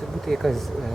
мусить бути якась е,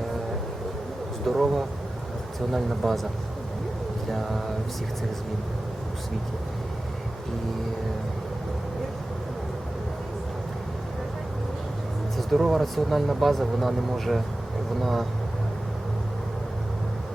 здорова раціональна база для всіх цих змін у світі. І ця здорова раціональна база, вона не може, вона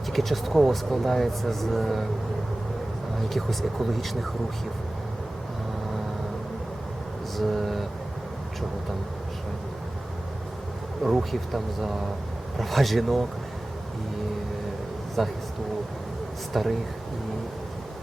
тільки частково складається з е, якихось екологічних рухів, е, з чого там рухів там за права жінок і захисту старих і,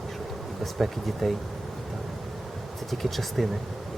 і, що і безпеки дітей. Так. Це тільки частини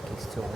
якісь цього.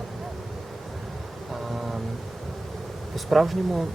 По-справжньому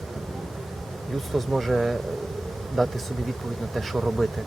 людство зможе дати собі відповідь на те, що робити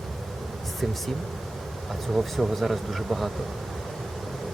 з цим всім, а цього всього зараз дуже багато.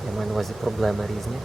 Я маю на увазі проблеми різні,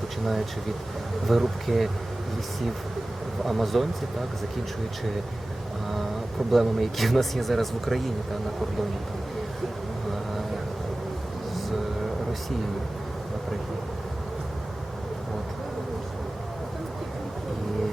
починаючи від вирубки лісів в Амазонці, так, закінчуючи а, проблемами, які в нас є зараз в Україні та, на кордоні там, а, з Росією, наприклад. От. І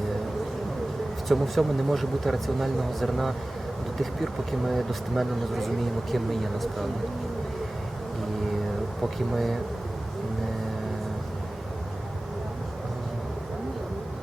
в цьому всьому не може бути раціонального зерна до тих пір, поки ми достеменно не зрозуміємо, ким ми є насправді. І поки ми не е,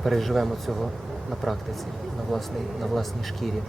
переживемо цього на практиці, на власній, на власній шкірі.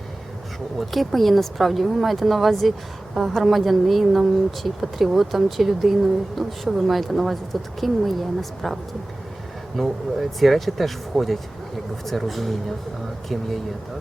Що от Ким є насправді? Ви маєте на увазі е, громадянином, чи патріотом, чи людиною? Ну що ви маєте на увазі тут? Ким ми є насправді? Ну, е, ці речі теж входять якби, в це розуміння, ким я є, так?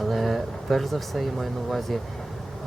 Але перш за все я маю на увазі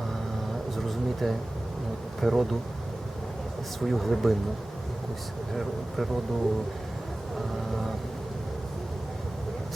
а, зрозуміти ну, природу свою глибинну, якусь природу а,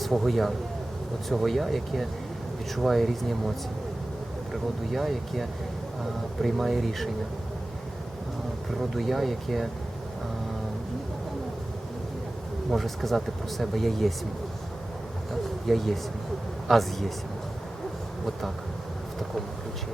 свого я, оцього я, яке відчуває різні емоції, природу я, яке а, приймає рішення, а, природу я, яке а, може сказати про себе я єсмь. Так? Я єсмь. Аз єсмь. Отак. В такому ключі.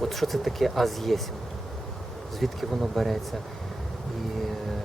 От що це таке аз єсмь? Звідки воно береться? І е,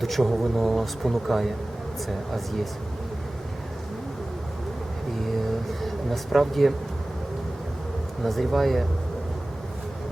до чого воно спонукає це азєсмь. І е, насправді назріває,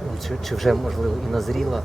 ну, чи, чи вже можливо і назріла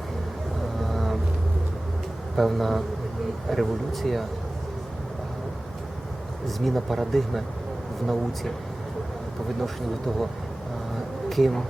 певна революція, зміна парадигми в науці по відношенню до того, ким,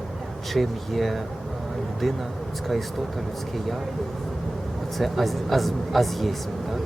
чим є людина, людська істота, людське я. Це аз, аз, аз єсмь, так?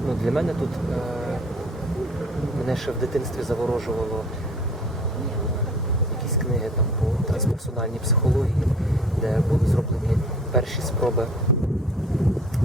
І ну, для мене тут е, мене ще в дитинстві заворожувало е, якісь книги там по трансперсональній психології, де були зроблені перші спроби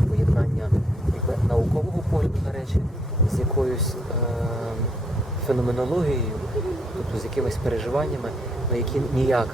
поєднання якби, наукового погляду на речі з якоюсь е, феноменологією, тобто з якимись переживаннями, на які ніяк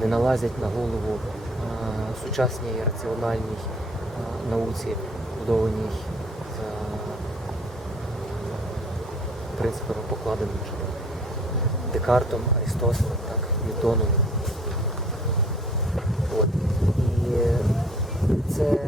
не налазять на голову е, сучасній раціональній е, науці, будованій за принципами, покладеними Декартом, Аристотелем, так, Ньютоном. От. І це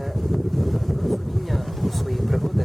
розуміння своєї природи,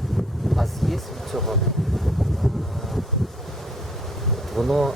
а від цього, е, воно,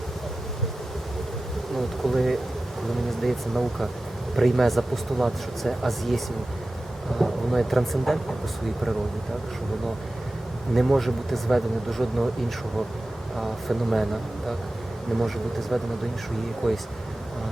ну, от коли, коли мені здається, наука прийме за постулат, що це аз'єсім, воно є трансцендентне по своїй природі, так, що воно не може бути зведене до жодного іншого а, феномена, так, не може бути зведено до іншої якоїсь а,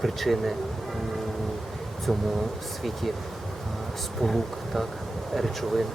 причини у цьому світі а, сполук, так, речовин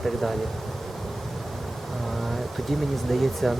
і так далі. А, тоді мені здається,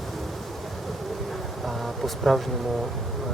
по-справжньому е,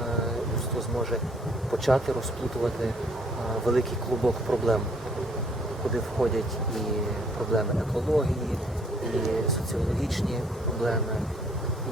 людство зможе почати розплутувати великий клубок проблем, куди входять і проблеми екології, і соціологічні проблеми,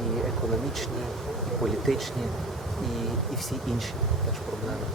і економічні, і політичні, і, і всі інші теж проблеми.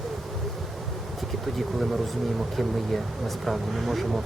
Тільки тоді, коли ми розуміємо, ким ми є насправді, ми можемо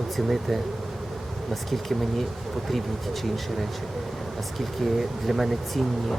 оцінити, наскільки мені потрібні ті чи інші речі, наскільки для мене цінні